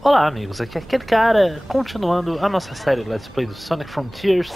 Olá amigos, aqui é aquele cara, continuando a nossa série Let's Play do Sonic Frontiers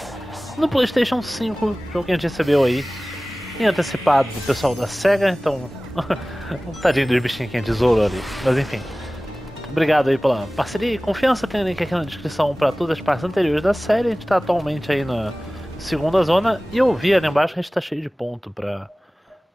no Playstation 5, jogo que a gente recebeu aí em antecipado do pessoal da SEGA, então tadinho dos bichinhos que a gente ali, mas enfim. Obrigado aí pela parceria e confiança, tem link aqui na descrição para todas as partes anteriores da série, a gente está atualmente aí na segunda zona e eu vi ali embaixo a gente está cheio de ponto para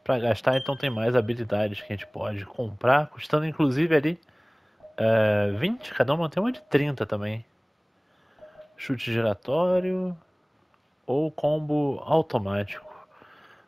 para gastar, então tem mais habilidades que a gente pode comprar, custando inclusive ali é, 20, cada uma tem uma de 30 também. Chute giratório ou combo automático.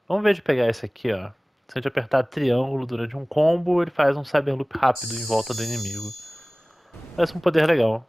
Vamos ver de pegar esse aqui, ó. Se a gente apertar triângulo durante um combo, ele faz um cyber loop rápido em volta do inimigo. Parece um poder legal.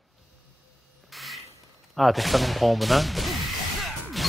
Ah, tem que estar num combo, né?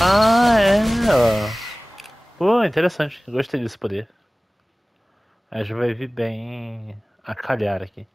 Ah, é. Pô, interessante. Gostei desse poder. A gente vai vir bem a calhar aqui.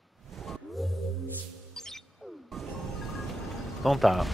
Então tá.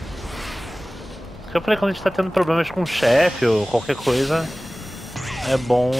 Eu falei quando a gente tá tendo problemas com o chefe ou qualquer coisa, é bom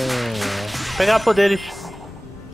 pegar poderes.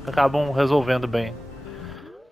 Acabam resolvendo bem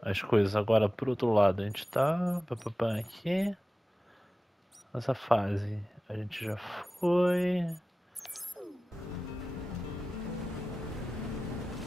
as coisas. Agora, por outro lado, a gente tá aqui. Nessa fase a gente já foi.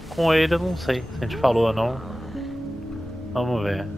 Com ele eu não sei se a gente falou ou não. Vamos ver.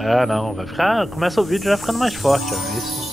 É, não, vai ficar. Começa o vídeo já ficando mais forte. É isso.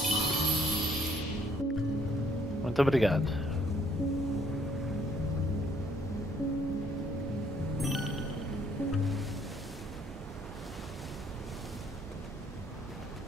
Muito obrigado.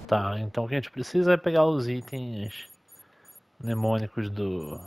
Tá, então o que a gente precisa é pegar os itens mnemônicos do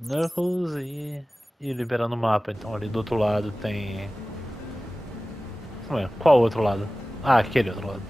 Knuckles e ir liberando o mapa. Então ali do outro lado tem. Ué, qual outro lado? Ah, aquele outro lado.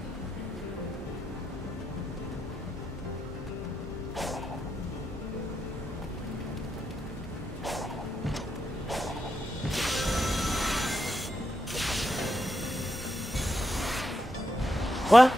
Ué?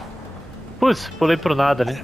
Putz, pulei pro nada ali.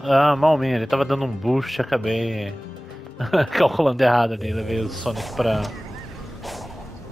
Ah, malminha, ele tava dando um boost e acabei calculando errado ali, levei o Sonic pra...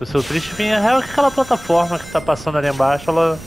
O seu triste fim, é real que aquela plataforma que tá passando ali embaixo, ela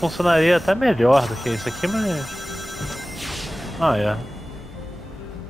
funcionaria até melhor do que isso aqui, mas... Ah, é.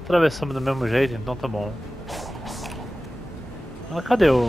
Atravessamos do mesmo jeito, então tá bom. Ah, cadê o...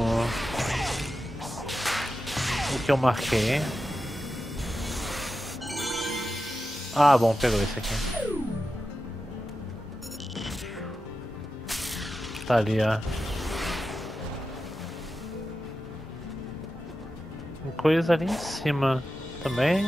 O que eu marquei, hein? Ah, bom, pegou esse aqui. Tá ali, ó. Tem coisa ali em cima também.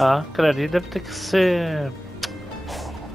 Ah, aquele ali deve ter que ser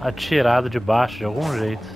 atirado de baixo de algum jeito.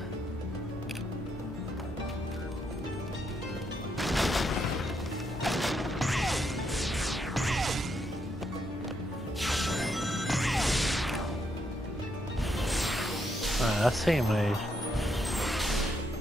Ah, assim, mas...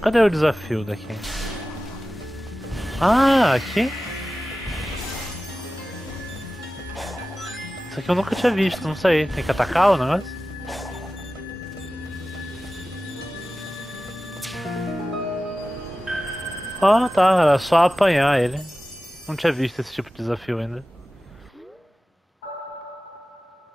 Cadê o desafio daqui? Ah, aqui? Isso aqui eu nunca tinha visto, não sei. Tem que atacar o negócio? Ah, tá. Era só apanhar ele. Não tinha visto esse tipo de desafio ainda.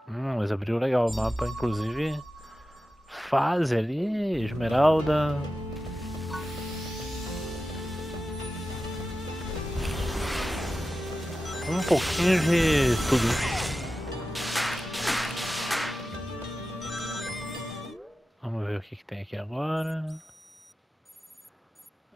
Hum, mas abriu legal o mapa, inclusive. Fase ali, esmeralda. Um pouquinho de tudo. Que, tem aqui agora.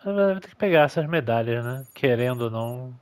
Vai ter que pegar essas medalhas, né? Querendo ou não.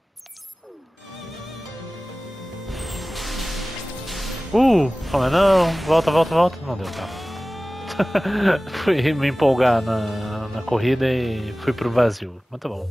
Uh, como é não? Volta, volta, volta. Não deu, tá. fui me empolgar na, na corrida e fui pro vazio. Mas tá bom.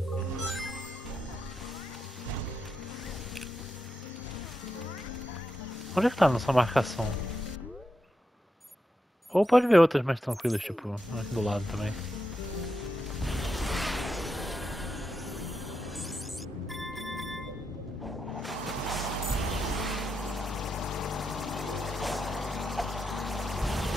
Onde é que tá a nossa marcação? Ou pode ver outras mais tranquilas, tipo, do lado também.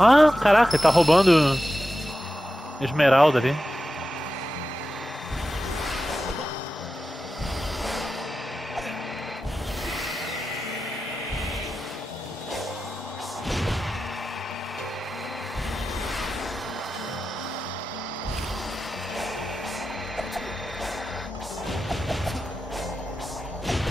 Ah, caraca, ele tá roubando esmeralda ali.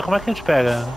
Ué, como é que a gente pega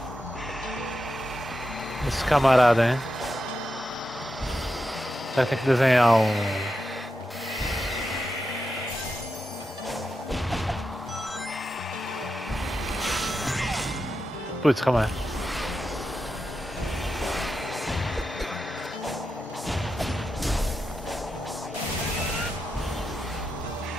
esse camarada, hein? Vai ter que desenhar um. Putz, calma aí.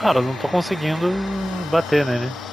Cara, eu não tô conseguindo bater nele.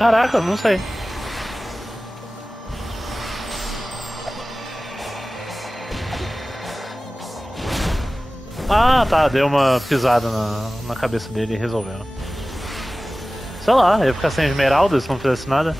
Caraca, não sei. Ah, tá, deu uma pisada na, na cabeça dele e resolveu. Sei lá, ia ficar sem esmeralda se não fizesse nada.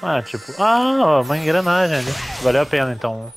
Ah, tipo, ah, uma engrenagem ali. Valeu a pena então.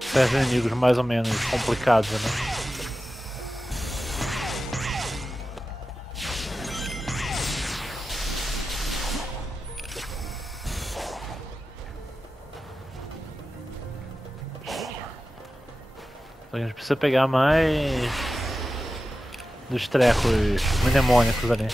Certos inimigos mais ou menos complicados, né? Então a gente precisa pegar mais dos trecos mnemônicos ali.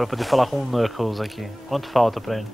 Pra poder falar com o Knuckles aqui. Quanto falta pra ele?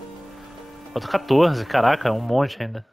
Falta 14, caraca, um monte ainda.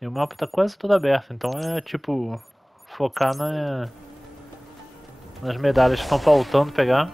E o mapa tá quase todo aberto, então é tipo focar na, nas medalhas que estão faltando pegar.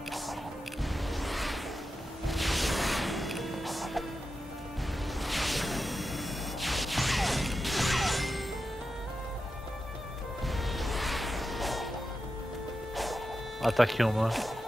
Ah, tá uma.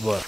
Bora.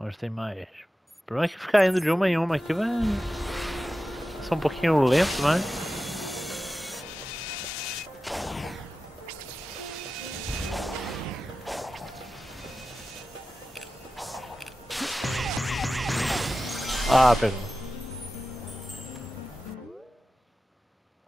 Onde tem mais? O problema é que ficar indo de uma em uma aqui vai ser um pouquinho lento, mas... Ah, pegou.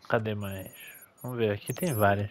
Cadê mais? Vamos ver, aqui tem várias.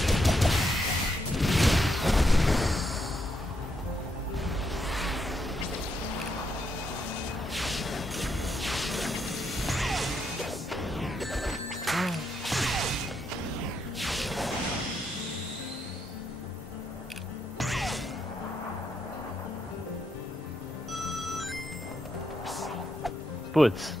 Putz.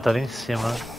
Tá ali em cima.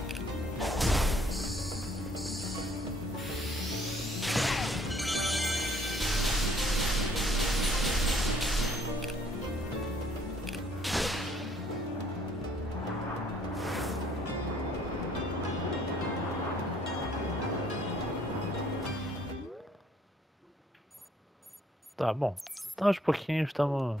Tá bom. Então aos pouquinhos estamos.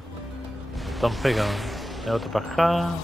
Estamos pegando. É outra pra cá.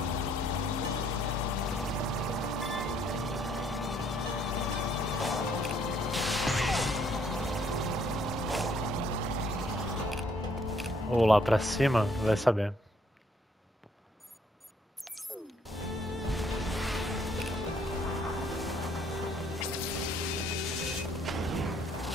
Ou lá pra cima, vai saber.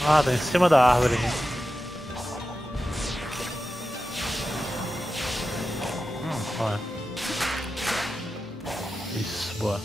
Ah, tá em cima da árvore, né? Ó. Isso, boa.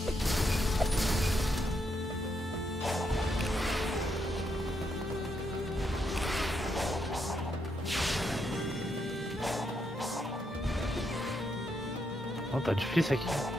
Não, tá difícil aqui.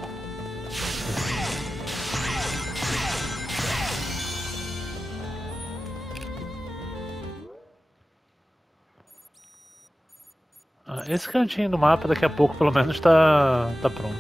Esse cantinho do mapa daqui a pouco pelo menos tá, tá pronto.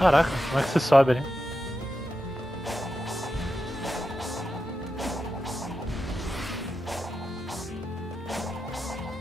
Caraca, como é que você sobe ali?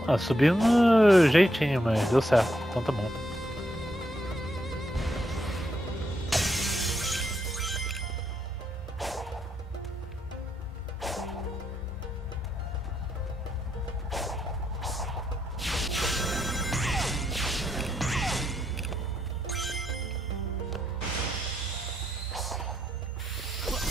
Ah, subiu no jeitinho, mas deu certo, então tá bom.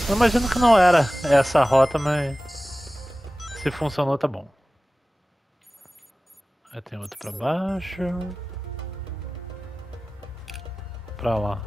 Eu imagino que não era essa rota, mas se funcionou tá bom. Aí tem outro pra baixo. Pra lá.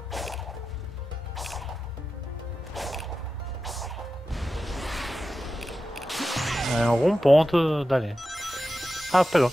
É, em algum ponto dali. Ah, pegou.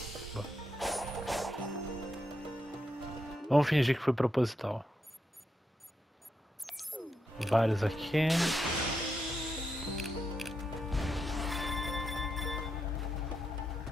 Vamos fingir que foi proposital. Vários aqui.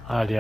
Ali,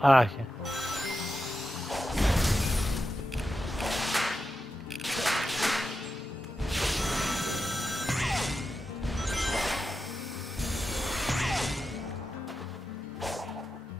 Ah.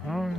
Hum.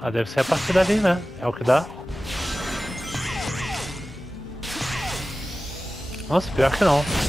Ah, deve ser a partir dali, né? É o que dá. Nossa, pior que não.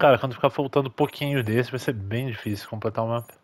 Cara, quando ficar faltando pouquinho desse, vai ser bem difícil completar o mapa.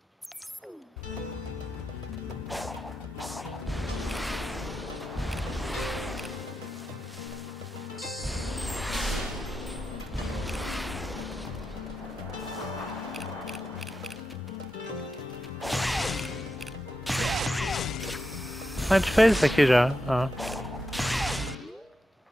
A gente fez isso aqui já. Ah.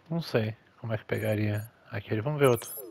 Não sei como é que pegaria aquele. Vamos ver outro.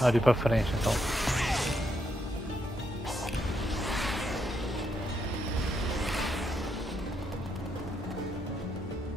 Ali pra frente então.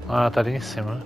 Ah, tá ali em cima.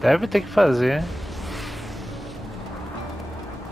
Deve ter que fazer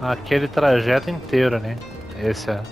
aquele trajeto inteiro, né? Esse é.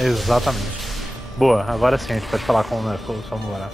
Exatamente. Boa, agora sim a gente pode falar com o Samurai.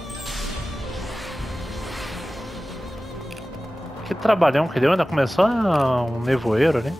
Que trabalhão que deu, ainda começou um nevoeiro ali.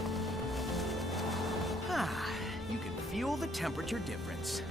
temperature difference.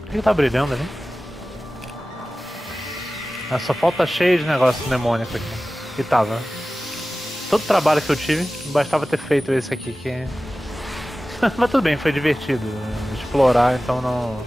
Por que tá brilhando ali? Ah, só falta cheio de negócio demônico aqui. E tava. Todo o trabalho que eu tive, bastava ter feito esse aqui que. Mas tudo bem, foi divertido explorar, então não.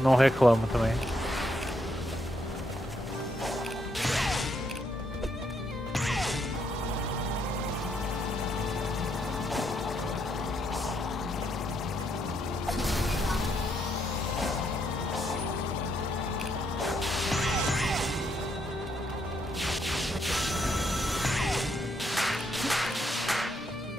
Não reclamo também.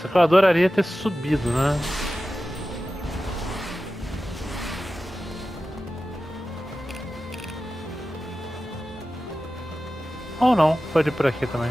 Só que eu adoraria ter subido, né? Ou não, pode ir por aqui também.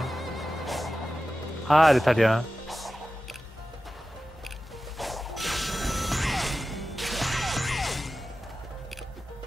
Ah, ele tá ali.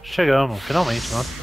Chegamos, finalmente, nossa.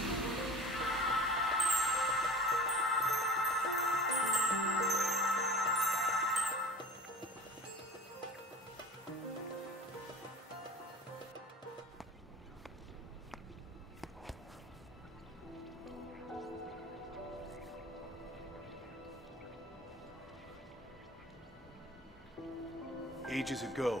Ages ago,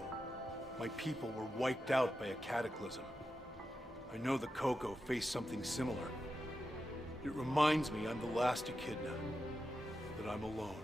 my people were wiped out by a cataclysm. I know the Coco faced something similar. It reminds me I'm the last Echidna, that I'm alone.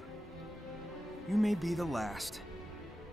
You may be the last,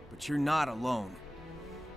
but you're not alone.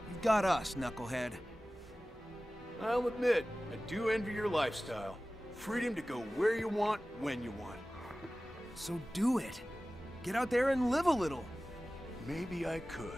You've got us, Knucklehead. I'll admit, I do envy your lifestyle. Freedom to go where you want, when you want. So do it. Get out there and live a little. Maybe I could.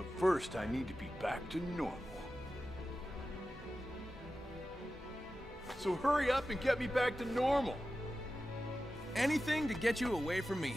But first, I need to be back to normal. So hurry up and get me back to normal. Anything to get you away from me.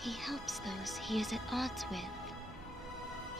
he helps those he is at odds with.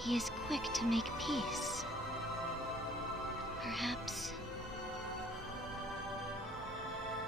He is quick to make peace. Perhaps...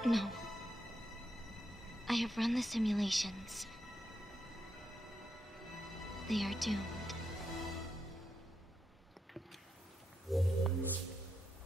No. I have run the simulations. They are doomed.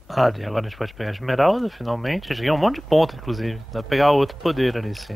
Ah, e agora a gente pode pegar a esmeralda, finalmente. A gente ganhou um monte de ponto, inclusive. Dá pra pegar outro poder ali, se,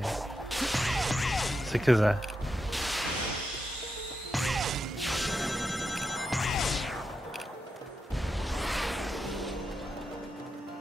se quiser.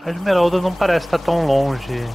A esmeralda não parece estar tão longe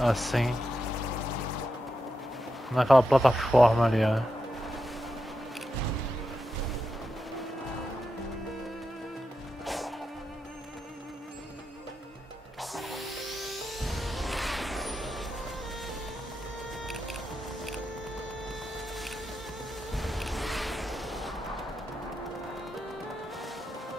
assim. Naquela plataforma ali, ó.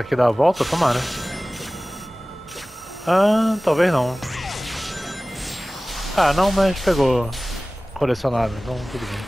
Isso aqui dá a volta? Tomara. Ah, talvez não. Ah, não, mas pegou colecionável, então tudo bem.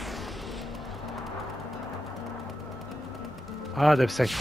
Ah, deve ser aqui.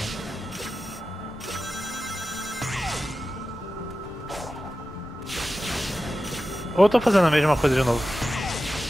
Ou eu tô fazendo a mesma coisa de novo.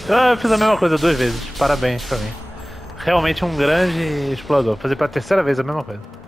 Ah, eu fiz a mesma coisa duas vezes. Parabéns pra mim. Realmente um grande explorador. Fazer pela terceira vez a mesma coisa.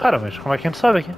Cara, mas como é que a gente sobe aqui?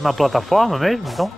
Na plataforma mesmo, então?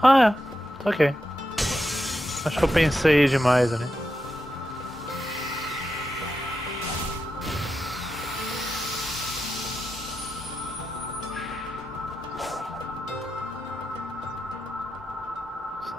Ah, é. Ok. Acho que eu pensei demais ali.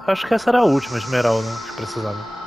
Acho que essa era a última esmeralda que precisava.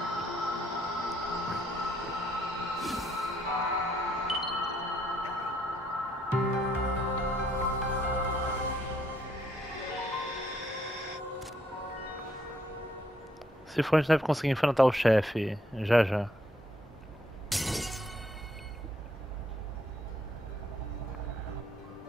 Se for, a gente deve conseguir enfrentar o chefe já já.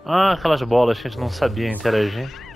Ah, aquelas bolas que a gente não sabia interagir.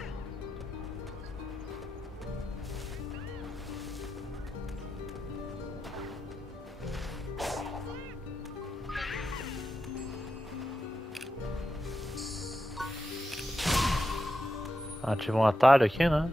Ativa um atalho aqui, né?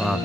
Ah.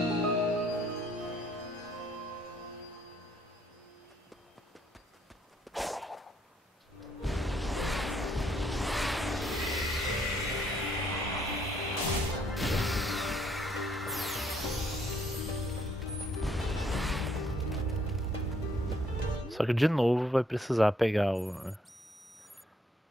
Só que de novo vai precisar pegar o,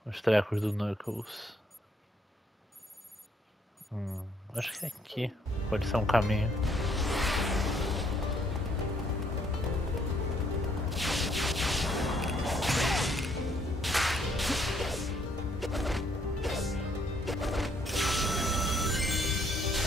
os trecos do Knuckles. Hum, acho que é aqui. Pode ser um caminho.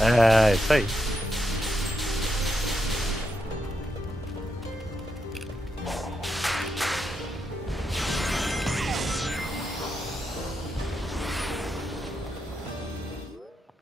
É, isso aí.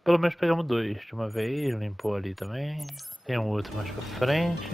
Pelo menos pegamos dois de uma vez, limpou ali também. Tem um outro mais pra frente.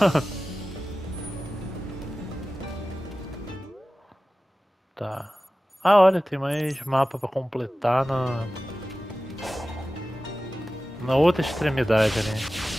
tá. Ah, olha, tem mais mapa pra completar na... Na outra extremidade ali.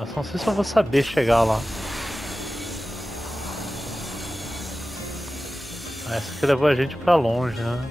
Nossa, não sei se eu vou saber chegar lá. Ah, essa aqui levou a gente pra longe, né?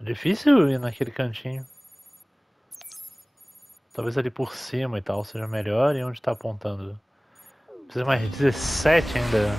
É difícil ir naquele cantinho. Talvez ali por cima e tal seja melhor. E onde tá apontando? Precisa mais 17 ainda.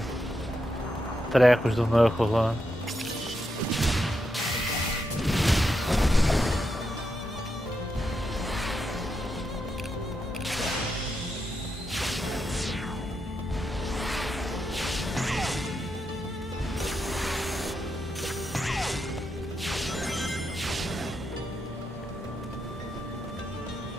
Trecos do Knuckles lá.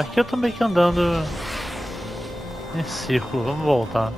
Aqui eu tô meio que andando em círculo, vamos voltar.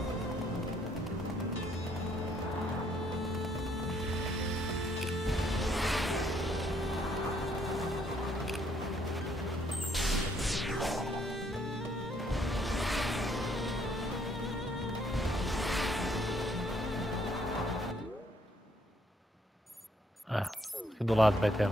Ah, aqui do lado vai ter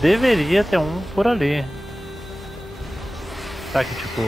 deveria ter um por ali. Tá que tipo.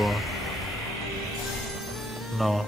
Não.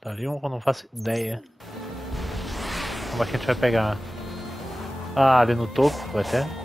Tá ali um que eu não faço ideia. Como é que a gente vai pegar? Ah, ali no topo vai ter?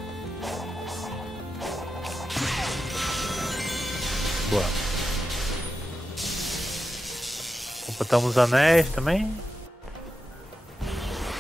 Botamos anéis também.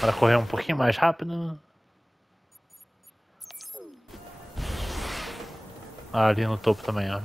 Para correr um pouquinho mais rápido. Ah, ali no topo também, ó.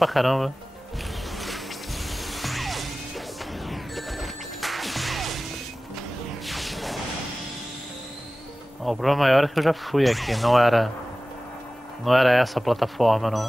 Pra caramba. O problema maior é que eu já fui aqui, não era. Não era essa a plataforma não.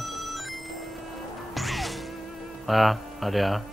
Ah, ali é.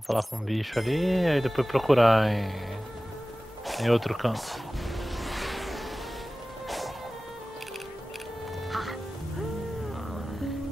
Vamos falar com o bicho ali e depois procurar em, em outro canto.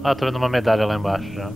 Ah, tô vendo uma medalha lá embaixo já.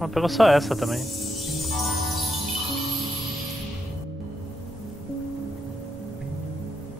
Ah, pegou só essa também.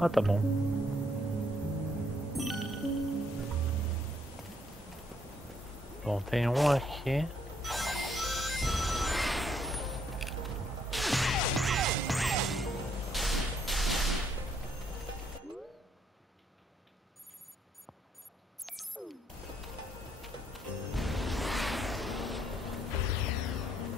Ah, tá bom. Bom, tem um aqui.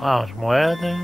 Ah, as moedas.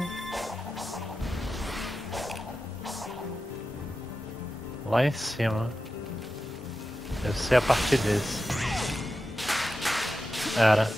Lá em cima. Deve ser a partir desse. Era.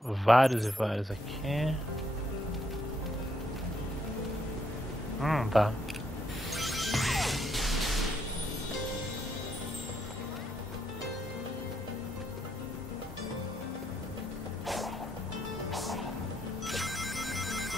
Vários e vários aqui. Hum, tá.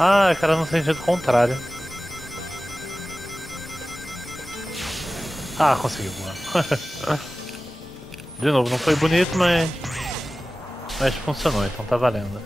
Ah, cara, no sentido contrário. Ah, consegui voar. De novo, não foi bonito, mas... Mas funcionou, então tá valendo.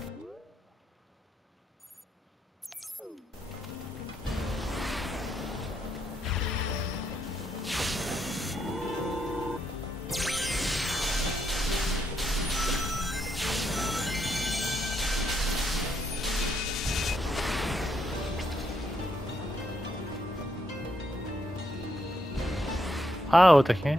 Outra aqui.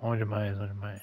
Onde mais? Onde mais?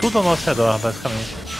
Tudo ao nosso redor, basicamente.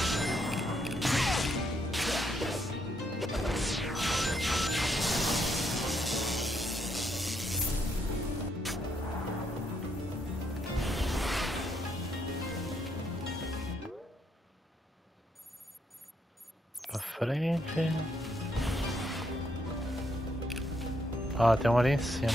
Tem um ali em cima.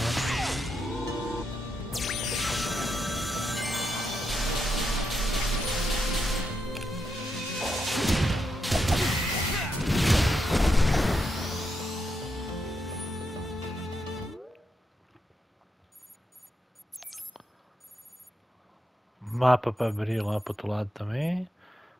Mapa pra abrir lá pro outro lado também.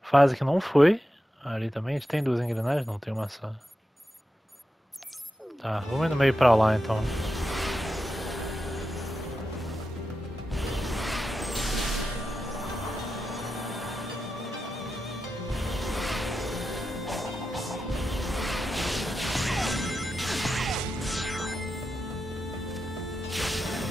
Fase que não foi. Ali também. A gente tem duas engrenagens? Não, tem uma só. Tá, vamos no meio pra lá então.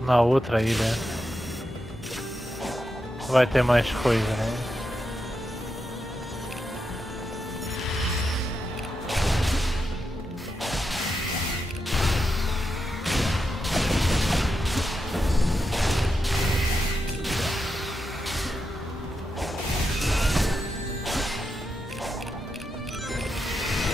Na outra ilha. Vai ter mais coisa, né?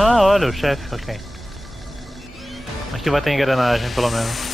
Ah, olha o chefe, ok. Aqui vai ter engrenagem, pelo menos.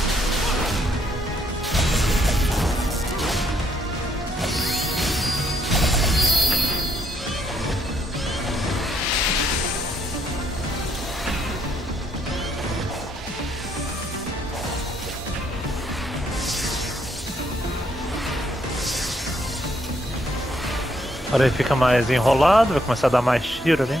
Agora ele fica mais enrolado, vai começar a dar mais tiro ali.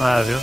Ah, viu?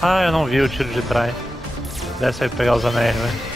Ah, eu não vi o tiro de trás. Desce aí pegar os anéis, velho.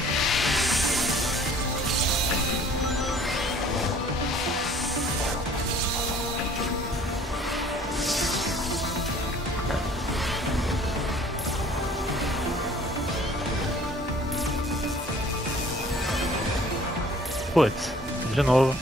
Putz, de novo.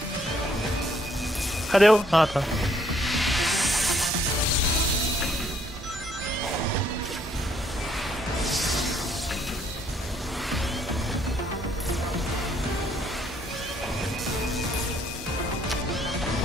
Cadê o. Ah, tá.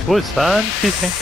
Putz, tá difícil, hein?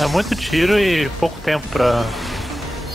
É muito tiro e pouco tempo pra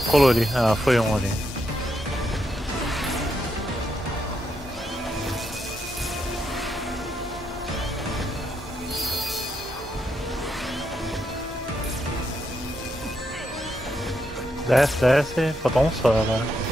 colorir. Ah, foi um ali. Desce, desce, faltou um só agora.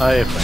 Aí, pai.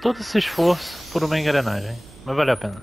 Todo esse esforço por uma engrenagem, mas vale a pena.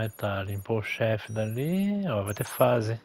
Aí tá, limpou o chefe dali, ó, vai ter fase.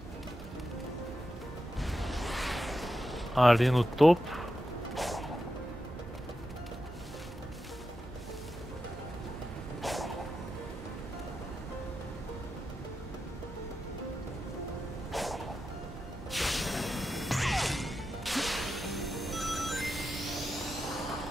Ali no topo.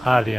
Ali,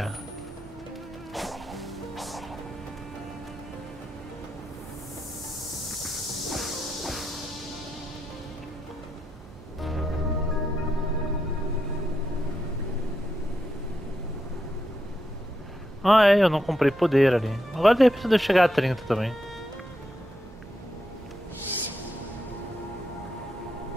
Ah, é, eu não comprei poder ali. Agora de repente eu chegar a 30 também.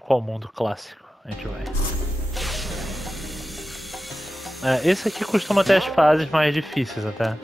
Qual mundo clássico? A gente vai. É, esse aqui costuma ter as fases mais difíceis até.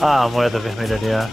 Ah, a moeda vermelha ali, é.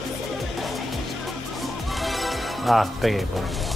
Ah, peguei, mano.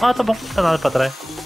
Ah, tá bom, não tem nada pra trás.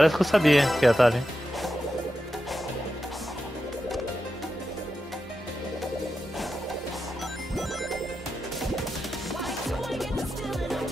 Parece que eu sabia que ia estar ali.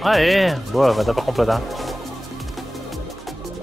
Aê, boa, vai dar pra completar.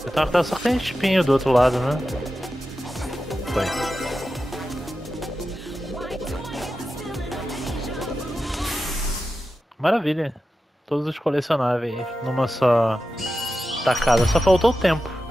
Então tá só que tem espinho do outro lado, né? Foi. Maravilha. Todos os colecionáveis numa só tacada. Só faltou o tempo.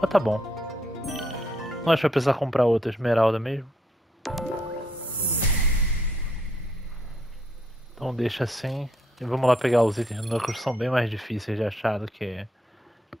Mas tá bom. Não acho que vai precisar comprar outra esmeralda mesmo. Então deixa assim. E vamos lá pegar os itens do que são bem mais difíceis de achar do que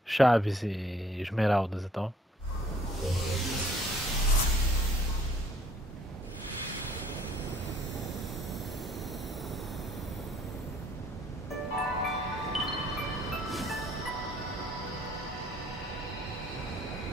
chaves e esmeraldas então.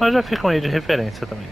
Mas já ficam aí de referência também.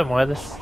Olha moedas.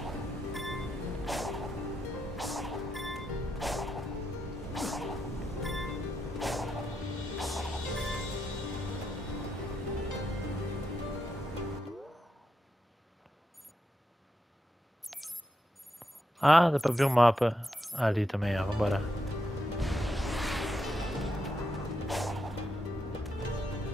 Ah, dá pra ver o mapa ali também, ó. Vambora.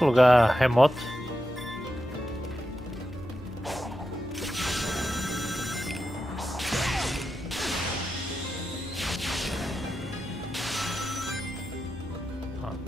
Lugar remoto.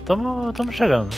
Tamo chegando.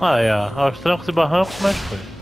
Ah, é, aos trancos e barrancos, mas foi.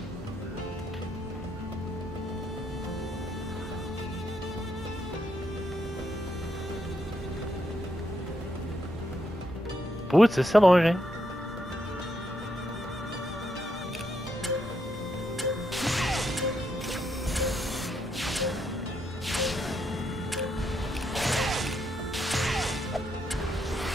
Putz, esse é longe, hein?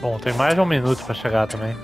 Bom, tem mais de um minuto pra chegar também.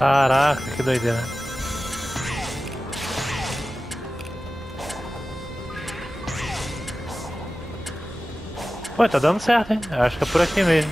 Caraca, que doideira. Pô, tá dando certo, hein? Acho que é por aqui mesmo.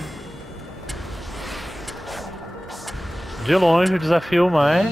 De longe o desafio mais...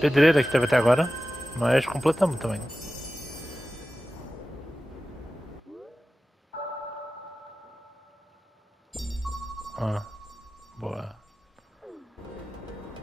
Pedreira que teve até agora. Mas completamos também.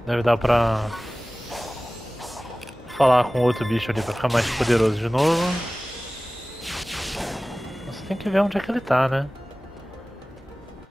Deve dar pra falar com outro bicho ali pra ficar mais poderoso de novo. Você tem que ver onde é que ele tá, né?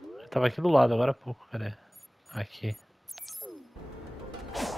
Ele tava aqui do lado agora há pouco, cadê? Aqui.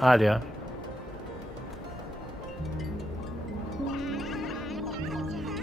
Ah, ali, ó.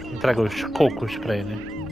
Entrega os cocos pra ele.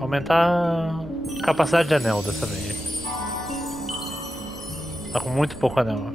Aumentar a capacidade de anel dessa vez. Tá com muito pouco anel.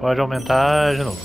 Pode aumentar de novo.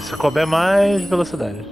Se couber mais velocidade.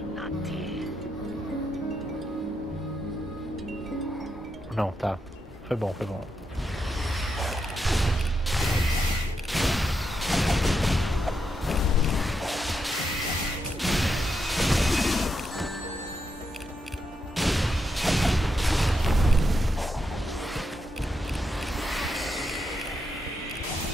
Não, tá. Foi bom, foi bom.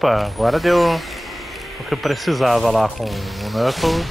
Opa, agora deu o que eu precisava lá com o Knuckles.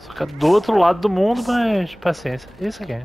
Só que é do outro lado do mundo, mas paciência. Isso aqui.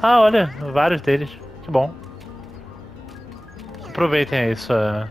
Ah, olha, vários deles. Que bom. Aproveitem aí sua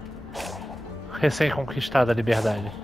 recém-conquistada liberdade.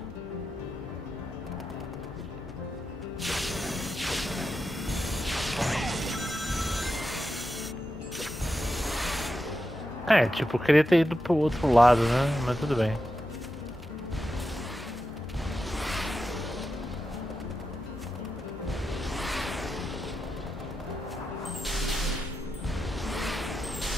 É, tipo, queria ter ido pro outro lado, né? Mas tudo bem.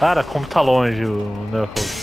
Cara, como tá longe o Knuckles.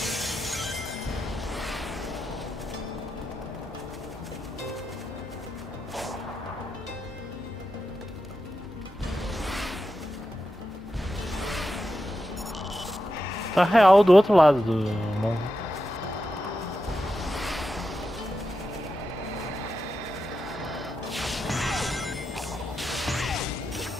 Tá real do outro lado do mundo.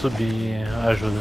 Subir ajuda.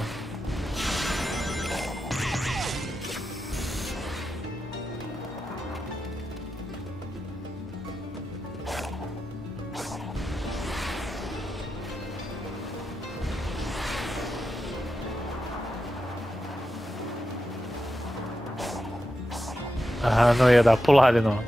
Ah, não ia dar pular ali não.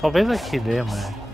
Talvez aqui dê, mas...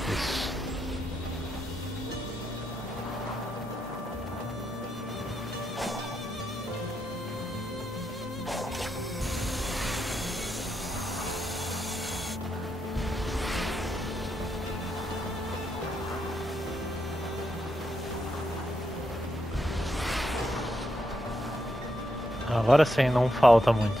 Agora sim, não falta muito.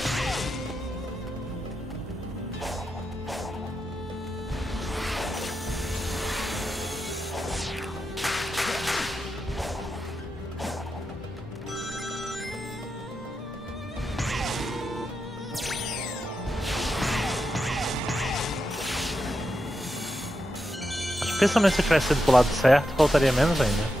Especialmente se tivesse ido pro lado certo, faltaria menos ainda.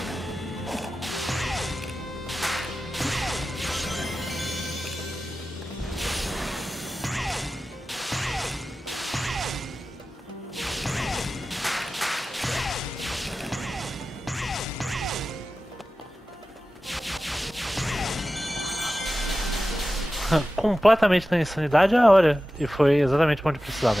Completamente na insanidade, a hora. E foi exatamente onde precisava.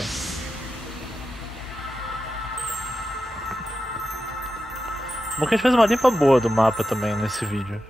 Bom que a gente fez uma limpa boa do mapa também nesse vídeo.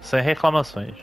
Sem reclamações.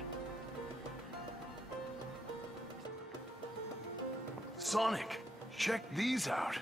Sonic, check these out.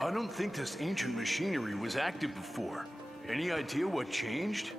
I don't think this ancient machinery was active before. Any idea what changed?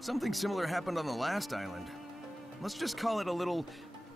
Something similar happened on the last island. Let's just call it a little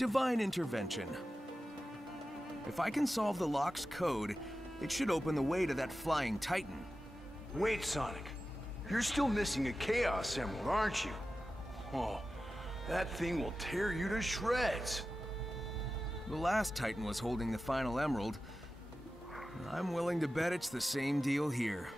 divine intervention. If I can solve the lock's code, it should open the way to that flying titan. Wait, Sonic. You're still missing a Chaos Emerald, aren't you? Oh, that thing will tear you to shreds. The last titan was holding the final emerald. I'm willing to bet it's the same deal here.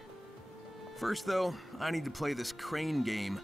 First, though, I need to play this crane game.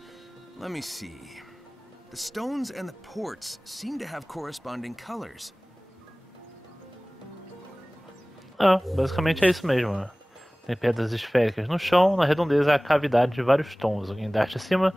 Let me see. The stones and the ports seem to have corresponding colors. Ah, basicamente é isso mesmo. Tem pedras esféricas no chão, na redondeza há cavidade de vários tons. O guindaste acima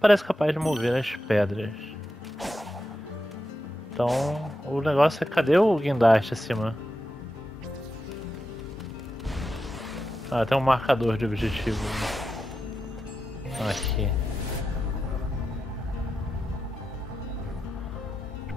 parece capaz de mover as pedras. Então, o negócio é cadê o guindaste acima? Ah, tem um marcador de objetivo. Aqui.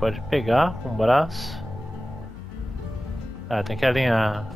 Pode pegar com um o braço. Ah, tem que alinhar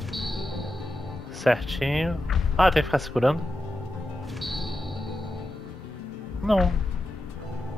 certinho. Ah, tem que ficar segurando. Não.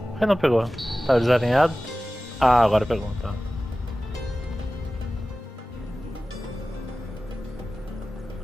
Por que não pegou? Tá desalinhado? Ah, agora pegou, tá.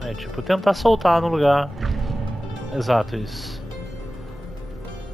É tipo tentar soltar no lugar. Exato, isso.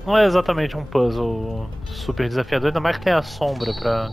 Não é exatamente um puzzle super desafiador, ainda mais que tem a sombra pra,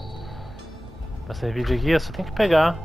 pra servir de guia, só tem que pegar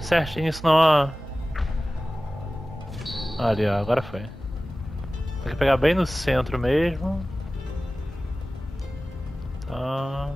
certinho, senão a... Ali, ó, agora foi. Tem que pegar bem no centro mesmo. Tá...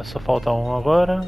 Ah, só falta um agora.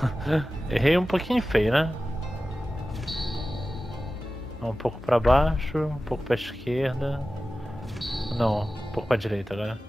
Errei um pouquinho feio, né? Um pouco pra baixo, um pouco pra esquerda. Não, um pouco pra direita agora.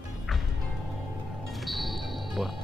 Boa.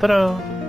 Ta-da!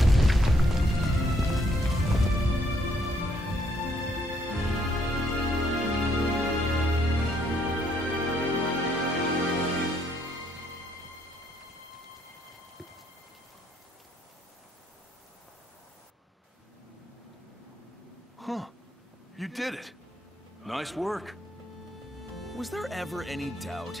Any doubt?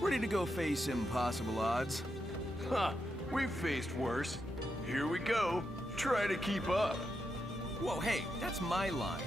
Ready to go face impossible odds? Huh. We've faced worse. Here we go. Try to keep up. Whoa, hey, that's my line.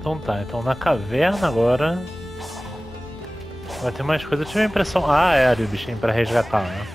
Então tá, então na caverna agora. Vai ter mais coisa. Eu tive a impressão. Ah, é ali o bichinho pra resgatar, né?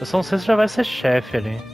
Eu só não sei se já vai ser chefe ali.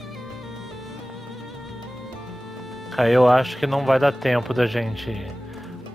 Eu acho que não vai dar tempo da gente,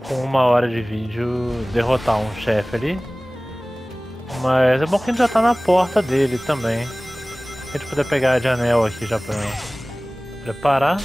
com uma hora de vídeo, derrotar um chefe ali. Mas é bom que a gente já tá na porta dele também. A gente poder pegar de anel aqui já pra preparar.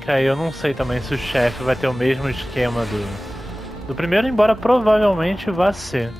Que aí eu não sei também se o chefe vai ter o mesmo esquema do, do primeiro, embora provavelmente vá ser.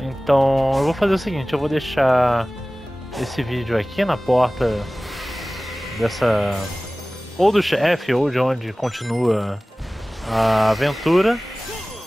Então eu vou fazer o seguinte, eu vou deixar esse vídeo aqui na porta dessa ou do chefe ou de onde continua a aventura.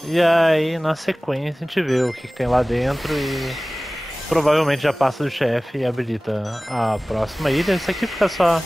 E aí na sequência a gente vê o que, que tem lá dentro e provavelmente já passa do chefe e habilita a próxima ilha. Isso aqui fica só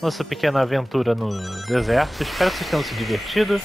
nossa pequena aventura no deserto. Espero que vocês tenham se divertido.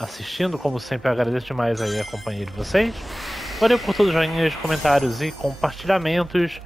assistindo. Como sempre, agradeço demais aí a companhia de vocês. Valeu por todos os joinhas, comentários e compartilhamentos.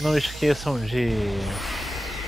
Não esqueçam de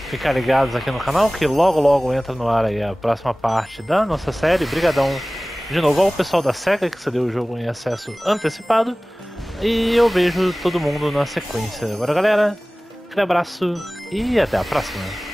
ficar ligados aqui no canal, que logo logo entra no ar aí a próxima parte da nossa série. Brigadão de novo ao pessoal da SEGA que cedeu o jogo em acesso antecipado. E eu vejo todo mundo na sequência. Agora galera, aquele abraço e até a próxima.